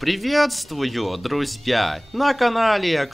Приветствую, друзья, на канале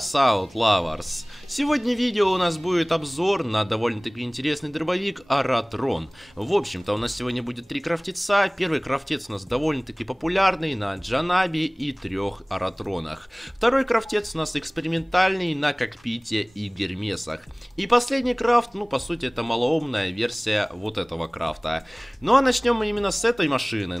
Out Lovers. Сегодня видео у нас будет обзор на довольно-таки интересный дробовик Аратрон. В общем-то, у нас сегодня будет три крафтеца. Первый крафтец у нас довольно-таки популярный на Джанаби и трех Аратронах. Второй крафтец у нас экспериментальный на Кокпите и Гермесах. И последний крафт, ну, по сути, это малоумная версия вот этого крафта. Ну, а начнем мы именно с этой машины.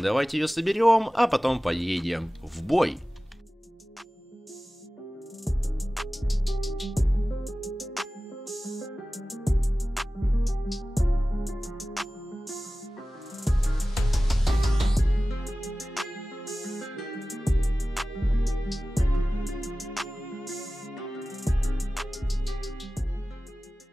Давайте ее соберем, а потом поедем в бой.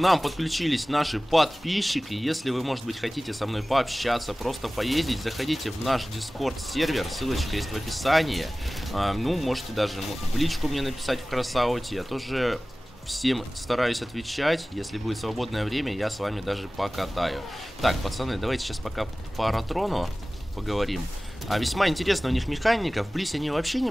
Нам подключились наши подписчики. Если вы, может быть, хотите со мной пообщаться, просто поездить, заходите в наш Discord сервер. Ссылочка есть в описании. А, ну, можете даже в личку мне написать в красауте. Я тоже всем стараюсь отвечать. Если будет свободное время, я с вами даже покатаю. Так, пацаны, давайте сейчас пока по Аратрону поговорим. А весьма интересно у них механика. В Близ они вообще, не,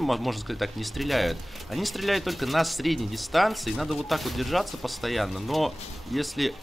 можно сказать так, не стреляют. Они стреляют только на средней дистанции. Надо вот так вот держаться постоянно. Но если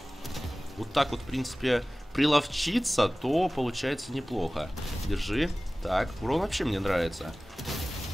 вот так вот, в принципе, приловчиться, то получается неплохо. Держи. Так, урон вообще мне нравится.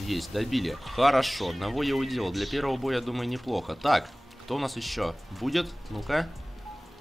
Есть, добили. Хорошо, одного я уделал. Для первого боя, думаю, неплохо. Так, кто у нас еще будет? Ну-ка.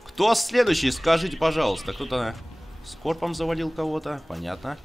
Кто следующий? Скажите, пожалуйста. Кто-то с корпом завалил кого-то. Понятно.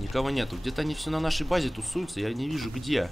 Никого нету. Где-то они все на нашей базе тусуются. Я не вижу где.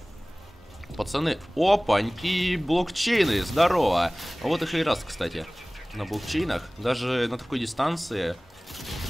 Пацаны. Опаньки, блокчейны. Здорово. А вот их и раз, кстати. На блокчейнах. Даже на такой дистанции.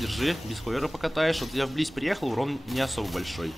Держи, без хуера покатаешь. Вот я вблизь приехал, урон не особо большой.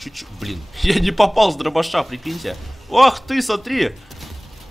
Чуть-чуть, блин. Я не попал с дробаша, прикиньте. Ох ты, смотри.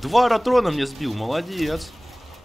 Два ротрона мне сбил, молодец.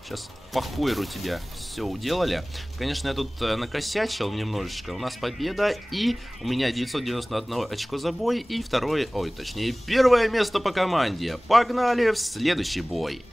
Сейчас похуеру тебя все уделали. Конечно, я тут э, накосячил немножечко. У нас победа, и у меня 991 очко за бой, и второе, ой, точнее, первое место по команде. Погнали в следующий бой.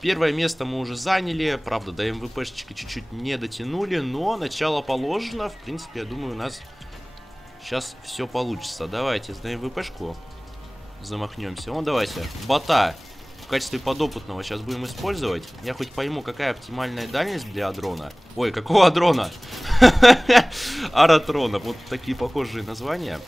Первое место мы уже заняли, правда, до МВПшечки чуть-чуть не дотянули, но начало положено. В принципе, я думаю, у нас сейчас все получится. Давайте на МВПшку замахнемся. Ну, давайте, бота в качестве подопытного сейчас будем использовать. Я хоть пойму, какая оптимальная дальность для дрона. Ой, какого дрона? Аратрона. Вот такие похожие названия.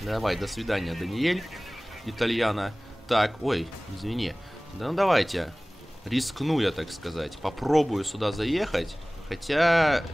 Давай, до свидания, Даниэль. Итальяна. Так, ой, извини. Да ну давайте. Рискну я, так сказать. Попробую сюда заехать. Хотя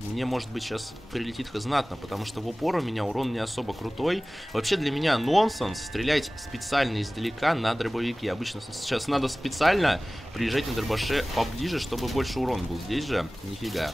мне, может быть, сейчас прилетит знатно, потому что в упор у меня урон не особо крутой. Вообще для меня нонсенс стрелять специально издалека на дробовики. Обычно сейчас надо специально приезжать на дробаше поближе, чтобы больше урон был. Здесь же нифига.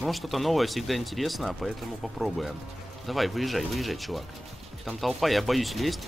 Но что-то новое всегда интересно, поэтому попробуем. Давай, выезжай, выезжай, чувак. Там толпа, я боюсь лезть.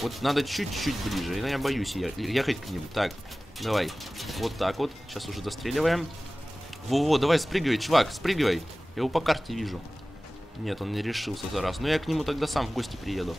Вот надо чуть-чуть ближе, я боюсь ехать к ним. Так, давай, вот так вот. Сейчас уже достреливаем. Во-во, давай спрыгивай, чувак, спрыгивай. Я его по карте вижу. Нет, он не решился за раз. Но я к нему тогда сам в гости приеду.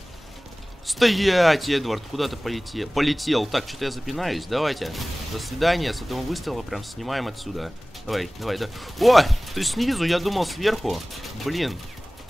Стоять, Эдвард, куда ты полетел? Полетел. Так, что-то я запинаюсь. Давайте. До свидания. С этого выстрела прям снимаем отсюда. Давай, давай, да. О, ты снизу, я думал сверху. Блин.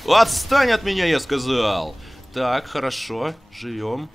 Отстань от меня, я сказал. Так, хорошо. Живем.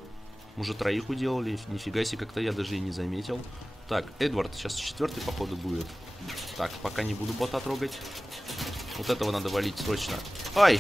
Уже троих уделали. Нифига себе, как-то я даже и не заметил. Так, Эдвард сейчас четвертый, походу, будет. Так, пока не буду бота трогать. Вот этого надо валить срочно. Ай!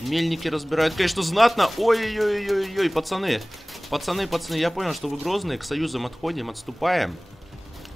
Мельники разбирают, конечно, знатно. Ой-ой-ой-ой-ой, пацаны. Пацаны, пацаны, я понял, что вы грозные. К союзам отходим, отступаем.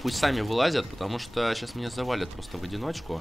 Пусть сами вылазят, потому что сейчас меня завалят просто в одиночку.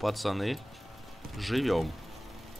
Пацаны, живем.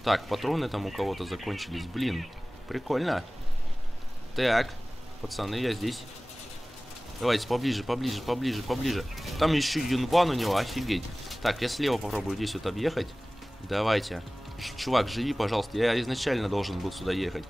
Так, патроны там у кого-то закончились. Блин, прикольно. Так, пацаны, я здесь. Давайте поближе, поближе, поближе, поближе. Там еще юнван у него, офигеть. Так, я слева попробую здесь вот объехать. Давайте. Чувак, живи, пожалуйста. Я изначально должен был сюда ехать.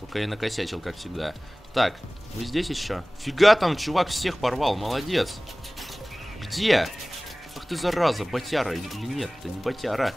Только я накосячил, как всегда. Так, вы здесь еще? Фига там, чувак всех порвал, молодец. Где? Ах ты зараза, батяра или нет? Это не батяра.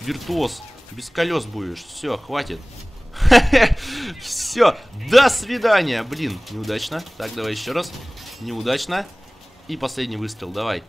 Виртуоз. Без колес будешь. Все, хватит. Все, до свидания. Блин, неудачно. Так, давай еще раз. Неудачно. И последний выстрел, давай.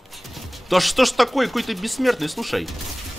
Да что ж такое, какой-то бессмертный, слушай.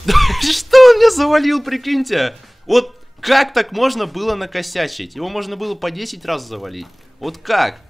Что он мне завалил, прикиньте? Вот как так можно было накосячить? Его можно было по 10 раз завалить. Вот как?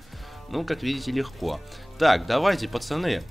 Ну, как видите, легко. Так, давайте, пацаны.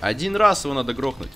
Один раз его надо грохнуть.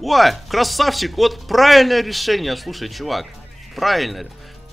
Ой, красавчик, вот правильное решение. Слушай, чувак, правильно.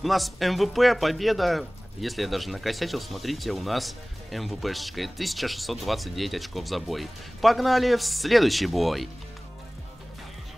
У нас МВП, победа. Если я даже накосячил, смотрите, у нас МВПшечка. 1629 очков за бой. Погнали в следующий бой.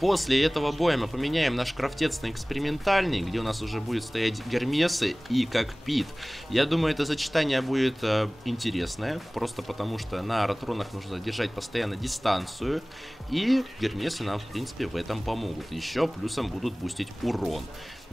После этого боя мы поменяем наш крафтец на экспериментальный, где у нас уже будет стоять Гермесы и Кокпит. Я думаю, это сочетание будет э, интересное, просто потому что на Ротронах нужно держать постоянно дистанцию, и Гермесы нам, в принципе, в этом помогут. Еще плюсом будут бустить урон.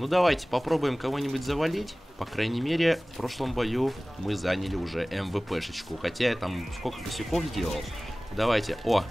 Ну давайте попробуем кого-нибудь завалить. По крайней мере, в прошлом бою мы заняли уже МВПшечку, хотя я там сколько косяков сделал. Давайте, о,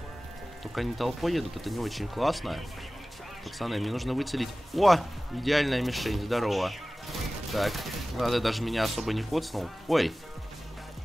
только они толпой едут, это не очень классно. Пацаны, мне нужно выцелить... О! Идеальная мишень, здорово. Так, ладно, даже меня особо не коцнул. Ой,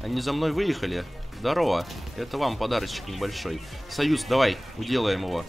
они за мной выехали. Здорово. Это вам подарочек небольшой. Союз, давай, уделаем его.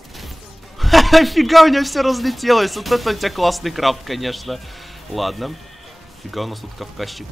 Фига, у меня все разлетелось. Вот это у тебя классный крафт, конечно. Ладно. Фига, у нас тут кавказчик.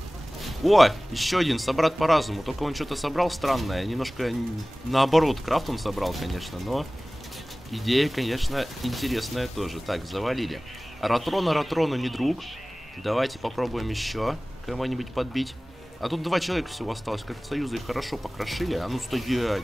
О, еще один, собрат по разуму. Только он что-то собрал странное. Немножко наоборот, крафт он собрал, конечно, но... Идея, конечно, интересная тоже. Так, завалили. Ратрона Ратрону не друг. Давайте попробуем еще кого-нибудь подбить. А тут два человека всего осталось. Как союзы их хорошо покрошили. А ну стоять!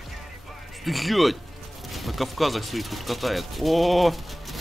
Стоять! На Кавказах своих тут катает. О,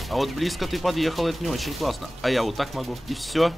а вот близко ты подъехал, это не очень классно. А я вот так могу. И все.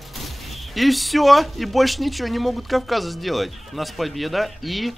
И все, и больше ничего не могут Кавказа сделать. У нас победа и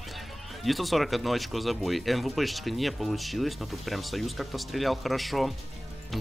941 очко за бой. МВПшечка не получилось, но тут прям Союз как-то стрелял хорошо.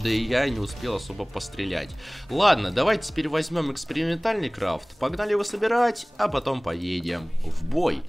Да и я не успел особо пострелять. Ладно, давайте теперь возьмем экспериментальный крафт. Погнали его собирать, а потом поедем в бой.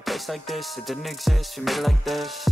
A place like this, it didn't exist, we made it like this.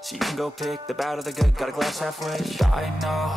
So you can go pick the bad or the good, got a glass halfway I know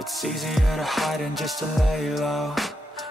It's easier to hide than just to lay low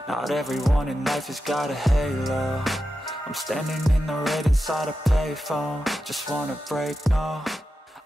Not everyone in life has got a halo. I'm standing in the red inside a payphone. Just wanna break, no.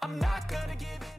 I'm not gonna give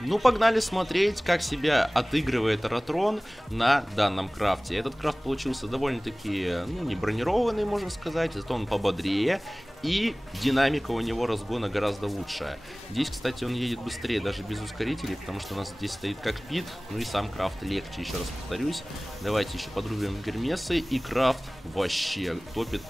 Ну, погнали смотреть, как себя отыгрывает Ротрон на данном крафте. Этот крафт получился довольно-таки, ну, не бронированный, можно сказать, зато он пободрее. И динамика у него разгона гораздо лучшая. Здесь, кстати, он едет быстрее, даже без ускорителей, потому что у нас здесь стоит кокпит. Ну и сам крафт легче, еще раз повторюсь. Давайте еще подрубим Гермесы. И крафт вообще топит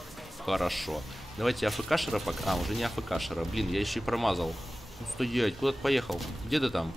хорошо. Давайте АФКшера пока... А, уже не АФКшера. Блин, я еще и промазал. Ну стоять, куда ты поехал? Где ты там?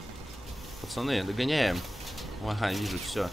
Пацаны, догоняем. Ага, вижу, все.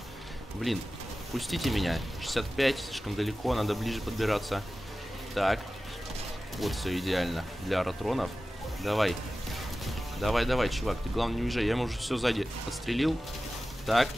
Блин, пустите меня. 65, слишком далеко, надо ближе подбираться. Так. Вот все идеально для ротронов. Давай. Давай, давай, чувак, ты главное не уезжай. Я ему уже все сзади подстрелил. Так.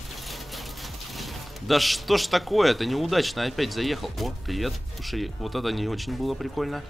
Да что ж такое? Это неудачно опять заехал. О, привет. Слушай, вот это не очень было прикольно.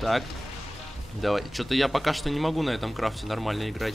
Так. Давай. Что-то я пока что не могу на этом крафте нормально играть.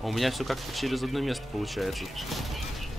А у меня все как-то через одно место получается.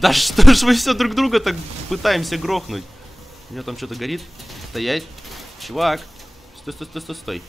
Да что ж вы все друг друга так пытаемся грохнуть? У меня там что-то горит. Стоять. Чувак. Стой, стой, стой, стой, стой.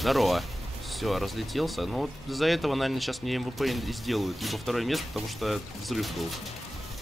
Здорово. Все, разлетелся. Ну вот из-за этого, наверное, сейчас мне МВП сделают. Либо второе место, потому что взрыв был.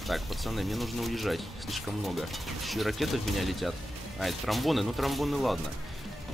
Так, пацаны, мне нужно уезжать. Слишком много. Еще и ракеты в меня летят. А, это тромбоны. Ну, тромбоны, ладно.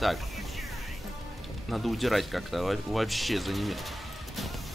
Так, надо удирать как-то. Вообще за ними.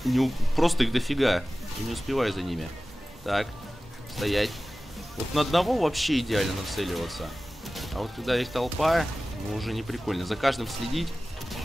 Не, просто их дофига. И не успеваю за ними. Так. Стоять. Вот на одного вообще идеально нацеливаться. А вот когда их толпа, ну уже не прикольно. За каждым следить.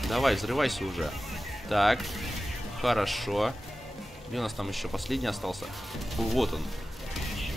Давай, взрывайся уже. Так. Хорошо. Где у нас там еще последний остался? Вот он.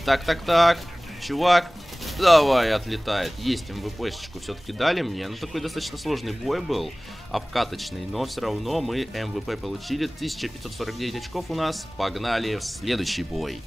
Так, так, так. Чувак, Давай, отлетает. Есть МВПшечку все-таки дали мне. Ну, такой достаточно сложный бой был. Обкаточный. Но все равно мы МВП получили. 1549 очков у нас. Погнали в следующий бой.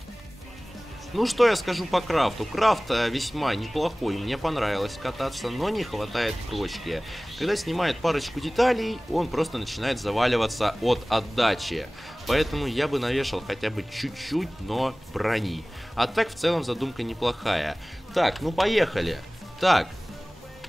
Ну что я скажу по крафту? Крафт э, весьма неплохой, мне понравилось кататься, но не хватает точки. Когда снимает парочку деталей, он просто начинает заваливаться от отдачи. Поэтому я бы навешал хотя бы чуть-чуть, но брони. А так в целом задумка неплохая. Так, ну поехали. Так,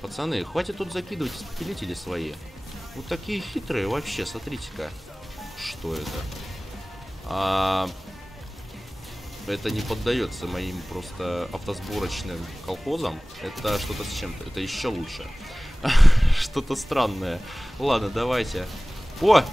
пацаны, хватит тут закидывать испепелители свои. Вот такие хитрые вообще, смотрите-ка. Что это? А, это не поддается моим просто автосборочным колхозам. Это что-то с чем-то. Это еще лучше. Что-то странное. Ладно, давайте. О!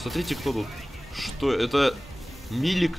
Смотрите, кто тут. Что? Это Милик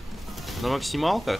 на максималках?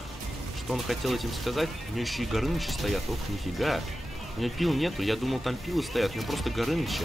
Что он хотел этим сказать? У него еще и горынычи стоят. Ох, нифига. У меня пил нету. Я думал, там пилы стоят. У меня просто горынычи.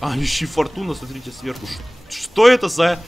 А, еще и фортуна, смотрите, сверху. Что это за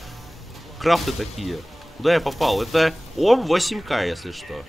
крафты такие? Куда я попал? Это ОМ 8К, если что.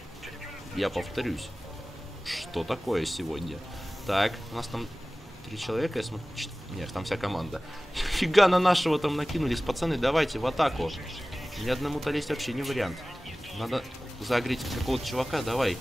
Я повторюсь. Что такое сегодня? Так, у нас там три человека, я смотрю... Нет, там вся команда. Фига на нашего там накинулись. Пацаны, давайте в атаку. Ни одному-то лезть вообще не вариант. Надо загреть какого-то чувака, давай.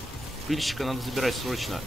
Пильщика надо забирать срочно.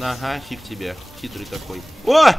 Ага, фиг тебе. Хитрый такой. О!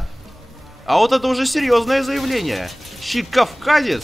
А вот это уже серьезное заявление. Щик кавказец.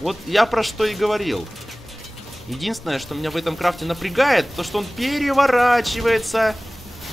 Вот я про что и говорил. Единственное, что меня в этом крафте напрягает, то что он переворачивается.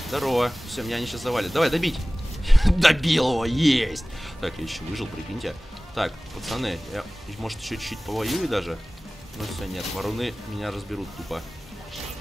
Здорово. Все, меня они сейчас завалят. Давай, добить. Добил его, есть. Так, я еще выжил, прикиньте. Так, пацаны, я, может, еще чуть-чуть повоюю даже? Ну все, нет, варуны меня разберут тупо.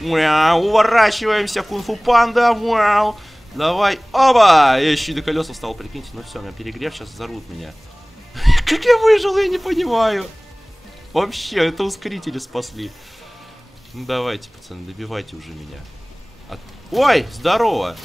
Мяу, уворачиваемся, кунг-фу панда, мяу. Давай, оба! Я еще и до колеса встал, прикиньте. Ну все, меня перегрев, сейчас взорвут меня. Как я выжил, я не понимаю. Вообще, это ускорители спасли. Ну давайте, пацаны, добивайте уже меня. От... Ой, здорово.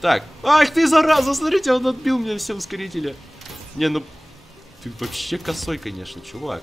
Так, ах ты зараза, смотрите, он отбил мне все ускорители. Не, ну, ты вообще косой, конечно, чувак.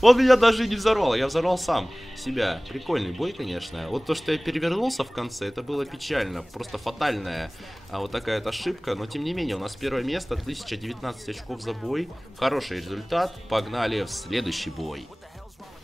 Он меня даже не взорвал, я взорвал сам себя. Прикольный бой, конечно. Вот то, что я перевернулся в конце, это было печально. Просто фатальная а, вот такая-то ошибка. Но, тем не менее, у нас первое место, 1019 очков за бой. Хороший результат. Погнали в следующий бой.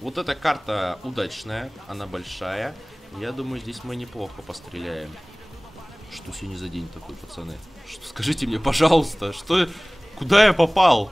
Вот эта карта удачная, она большая. Я думаю, здесь мы неплохо постреляем. Что сегодня за день такой, пацаны? Что, скажите мне, пожалуйста, что... Куда я попал?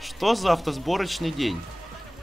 Что за автосборочный день?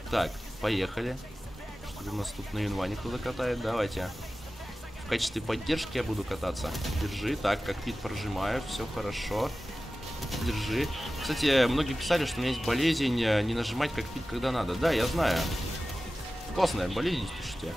Так, поехали. Что у нас тут на инване кто-то катает? Давайте. В качестве поддержки я буду кататься. Держи. Так, как вид прожимаю. Все хорошо. Держи. Кстати, многие писали, что у меня есть болезнь э, не нажимать как вид, когда надо. Да, я знаю. Классная болезнь, слушайте.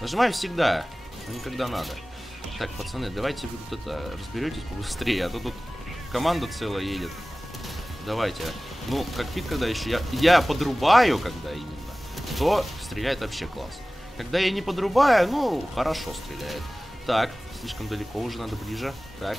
Нажимаем всегда, но не когда надо. Так, пацаны, давайте вы тут это разберетесь побыстрее, а то тут команда целая едет. Давайте. Ну, как вид, когда еще я, я подрубаю, когда именно, то стреляет вообще класс. Когда я не подрубаю, ну, хорошо стреляет. Так, слишком далеко, уже надо ближе. Так,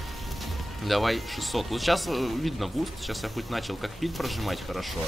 давай 600. Вот сейчас э, видно буст, сейчас я хоть начал кокпит прожимать хорошо.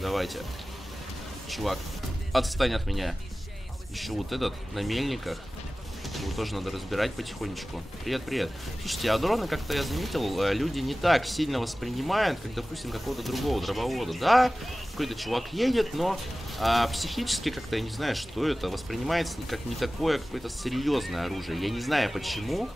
Давайте. Чувак, отстань от меня. Еще вот этот на мельниках. Его тоже надо разбирать потихонечку. Привет, привет. Слушайте, а дроны, как-то я заметил, э, люди не так сильно воспринимают, как, допустим, какого-то другого дробовика. Да, какой-то чувак едет, но а, психически как-то, я не знаю, что это, воспринимается как не такое какое-то серьезное оружие. Я не знаю почему.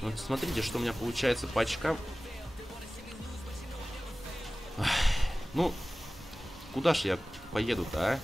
Вот смотрите, что у меня получается по очкам. Ну, куда ж я поеду-то, а?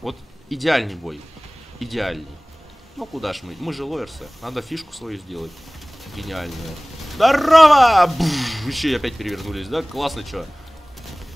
Вот идеальный бой. Идеальный. Ну куда ж мы? Мы же лоерсы. Надо фишку свою сделать. Гениальную. Здорово! Бух! Еще опять перевернулись, да? Классно, что?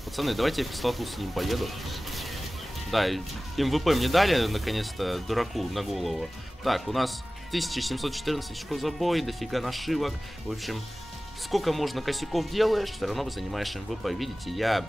Пацаны, давайте я кислоту с ним поеду. Да, МВП мне дали, наконец-то, дураку на голову. Так, у нас 1714 очков за бой, дофига нашивок. В общем, сколько можно косяков делаешь, все равно вы занимаешь МВП. Видите, я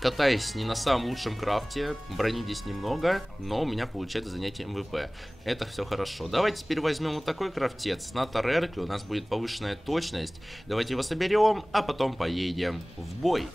Катаюсь не на самом лучшем крафте, брони здесь немного, но у меня получается занятие МВП. Это все хорошо. Давайте теперь возьмем вот такой крафтец на Торерке, у нас будет повышенная точность. Давайте его соберем, а потом поедем в бой.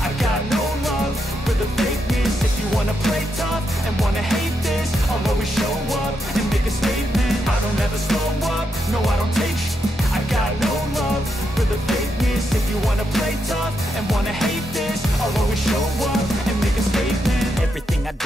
I got no love for the fakeness If you wanna play tough and wanna hate this I'll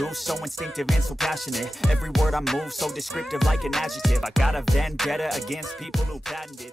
do so instinctive and so passionate Every word I move so descriptive like an adjective I got a vendetta against people who patented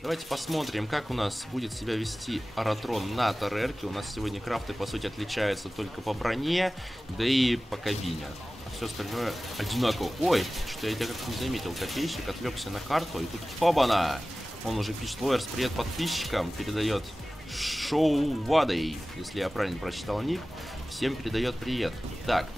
Давайте посмотрим, как у нас будет себя вести Аратрон на Торерке. У нас сегодня крафты, по сути, отличаются только по броне, да и по кабине. А все остальное одинаково. Ой, что я тебя как-то не заметил. Копейщик отвлекся на карту, и тут хобана! Он уже пишет Лоерс, привет подписчикам, передает Шоу Вадей, если я правильно прочитал ник. Всем передает привет. Так.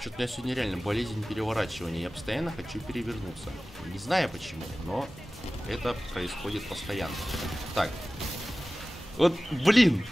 Что-то у меня сегодня реально болезнь переворачивания. Я постоянно хочу перевернуться. Не знаю почему, но это происходит постоянно. Так. Вот, блин.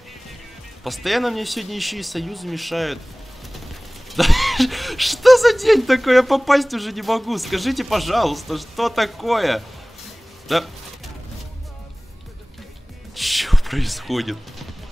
Постоянно мне сегодня еще и союзы мешают. Что за день такой? Я попасть уже не могу. Скажите, пожалуйста, что такое? Да... Происходит?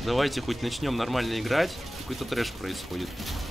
Давайте хоть начнем нормально играть. Какой-то трэш происходит.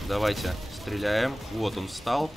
Давайте, стреляем. Вот он встал.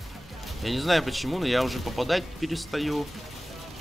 Я не знаю почему, но я уже попадать перестаю.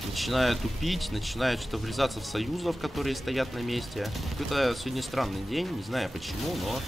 Начинаю тупить, начинаю что-то врезаться в союзов, которые стоят на месте. Какой-то сегодня странный день, не знаю почему, но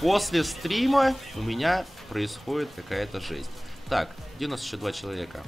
после стрима у меня происходит какая-то жесть. Так, где у нас еще два человека?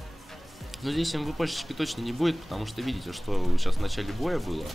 Ну, здесь МВПшечки точно не будет, потому что видите, что сейчас в начале боя было.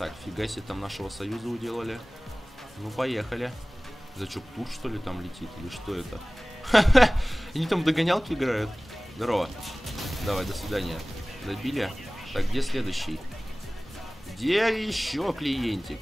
Так, фига себе там нашего союза уделали. Ну, поехали. За что, тур, что ли, там летит? Или что это? Они там догонялки играют. Здорово. Давай, до свидания. Добили. Так, где следующий? Где еще клиентик?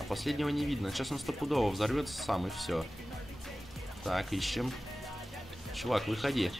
А последнего не видно. Сейчас он стопудово взорвется сам, и все. Так, ищем. Чувак, выходи.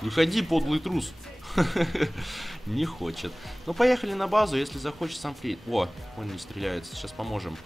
Выходи, подлый трус. Не хочет. Ну, поехали на базу, если захочет, сам приедет. О, он не стреляется, сейчас поможем.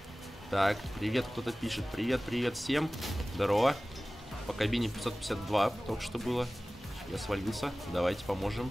Так, привет, кто-то пишет. Привет, привет всем. Здорово. По кабине 552 только что было. Я свалился. Давайте поможем.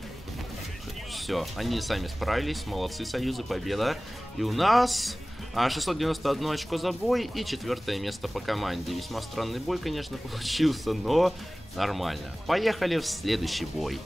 Все, они сами справились. Молодцы, Союзы, победа. И у нас 691 очко за бой и четвертое место по команде. Весьма странный бой, конечно, получился, но нормально. Поехали в следующий бой.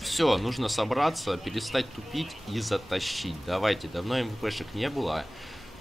Все, нужно собраться, перестать тупить и затащить. Давайте, давно МВПшек не было.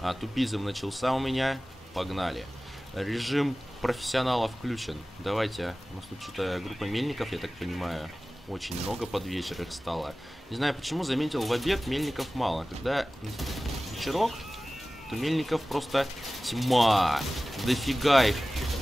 А тупизм начался у меня. Погнали. Режим профессионала включен. Давайте. У нас тут что-то группа мельников, я так понимаю. Очень много под вечер их стало. Не знаю почему, заметил в обед мельников мало. Когда вечерок, то мельников просто тьма. Дофига их.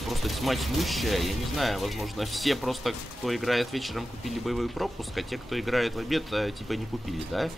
Просто тьма тьмущая. Я не знаю, возможно, все просто, кто играет вечером, купили боевой пропуск, а те, кто играет в обед, э, типа не купили, да?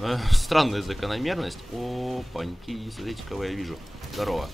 Э, странная закономерность. О, паньки, смотрите, кого я вижу. Здорово.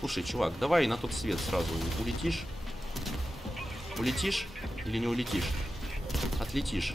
Слушай, чувак, давай на тот свет сразу улетишь. Улетишь или не улетишь? Отлетишь.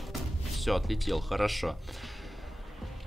Все, отлетел, хорошо.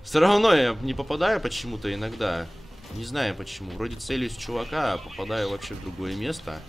Все равно я не попадаю почему-то иногда. Не знаю почему. Вроде целюсь чувака, а попадаю вообще в другое место.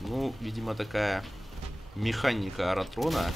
Ну, видимо, такая механика Аратрона.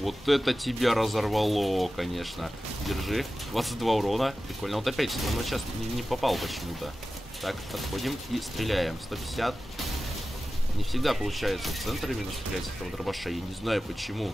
Вот это тебя разорвало, конечно. Держи. 22 урона. Прикольно. Вот опять, но сейчас не, не попал почему-то. Так, подходим и стреляем. 150. Не всегда получается в центр именно стрелять с этого дробаша. Я не знаю почему.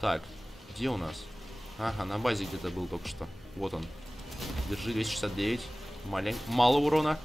Так, где у нас? Ага, на базе где-то был только что. Вот он. Держи, 269. Малень... Мало урона.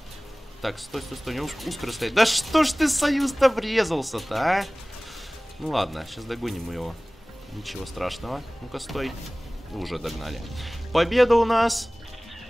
Так, стой, стой, стой, не узко, узко стоит. Да что ж ты, Союз-то врезался-то, а? Ну ладно, сейчас догоним его. Ничего страшного. Ну-ка, стой. Уже догнали. Победа у нас.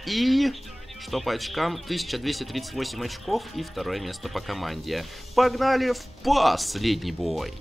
И... Что по очкам? 1238 очков и второе место по команде. Погнали в последний бой.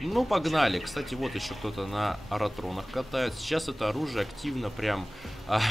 Ну, погнали. Кстати, вот еще кто-то на аратронах катает. Сейчас это оружие активно прям... А,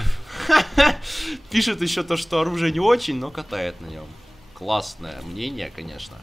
пишет еще то, что оружие не очень, но катает на нем. Классное мнение, конечно.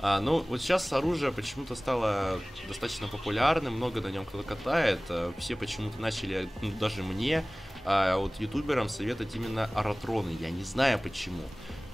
А, ну, вот сейчас оружие почему-то стало достаточно популярным, много на нем кто-то катает. А, все почему-то начали, ну, даже мне, а, вот ютуберам советовать именно аратроны. Я не знаю почему.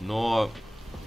Но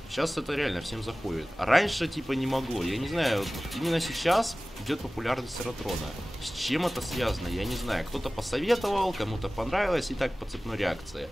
Сейчас это реально всем заходит. А раньше, типа, не могло. Я не знаю, именно сейчас идет популярность Аэротрона. С чем это связано, я не знаю. Кто-то посоветовал, кому-то понравилось, и так по цепной реакции.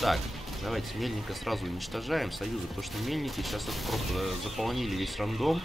Так, давайте мельника сразу уничтожаем, союзы, потому что мельники сейчас это просто заполнили весь рандом.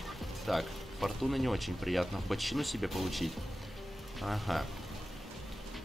Так, фортуна не очень приятно в бочину себе получить. Ага.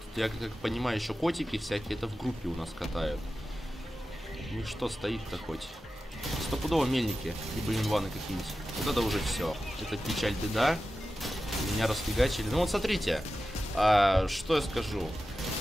Тут, я как понимаю, еще котики всякие, это в группе у нас катают. Ну что стоит-то хоть? Стопудово мельники, либо инваны какие-нибудь. Вот это уже все. Это печаль беда. Меня расфигачили. Ну вот смотрите, а, что я скажу.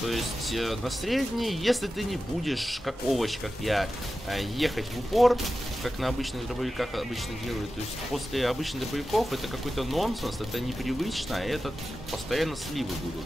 То есть э, на средний, если ты не будешь, как овощ, как я, э, ехать в упор, как на обычных дробовиках обычно делают, то есть после обычных дробовиков это какой-то нонсенс, это непривычно, и это постоянно сливы будут.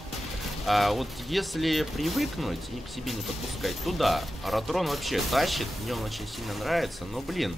А вот если привыкнуть и к себе не подпускать, то да, Аратрон вообще тащит, мне он очень сильно нравится, но, блин,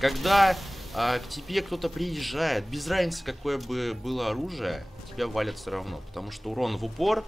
когда а, к тебе кто-то приезжает, без разницы, какое бы было оружие, тебя валят все равно, потому что урон в упор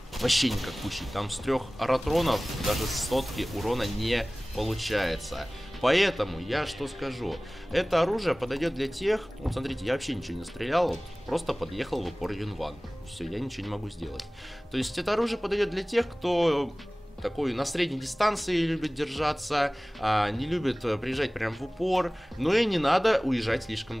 вообще никакущий, там с трех Аратронов даже сотки урона не получается. Поэтому я что скажу. Это оружие подойдет для тех... Вот смотрите, я вообще ничего не стрелял, вот просто подъехал в упор Юнван. Все, я ничего не могу сделать. То есть это оружие подойдет для тех, кто такой на средней дистанции любит держаться, а, не любит э, приезжать прям в упор, но и не надо уезжать слишком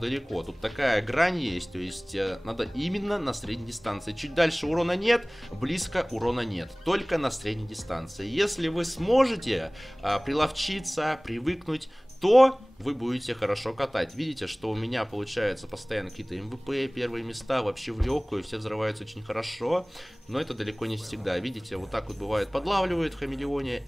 далеко. Тут такая грань есть, то есть э, надо именно на средней дистанции. Чуть дальше урона нет, близко урона нет, только на средней дистанции. Если вы сможете а, приловчиться, привыкнуть, то вы будете хорошо катать. Видите, что у меня получается постоянно какие-то МВП, первые места, вообще в легкую, все взрываются очень хорошо, но это далеко не всегда. Видите, вот так вот бывает, подлавливает в хамелеоне,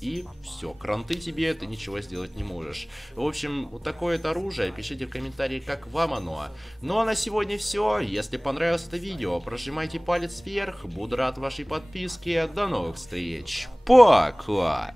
и все, кранты тебе, ты ничего сделать не можешь. В общем, вот такое это оружие, пишите в комментарии, как вам оно. Ну а на сегодня все, если понравилось это видео, прожимайте палец вверх, буду рад вашей подписке, до новых встреч, пока!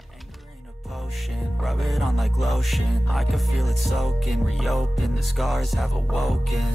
Potion. Rub it on like lotion. I can feel it soaking. Reopen, the scars have awoken.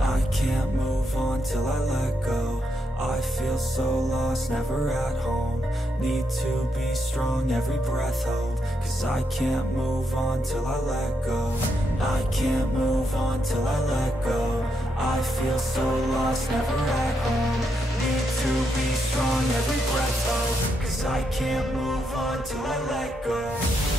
I can't move on till I let go. I feel so lost, never at home. Need to be strong, every breath hold. Cause I can't move on till I let go. I can't move on till I let go. I feel so lost, never at home. Need to be strong, every breath hold. Cause I can't move on till I let go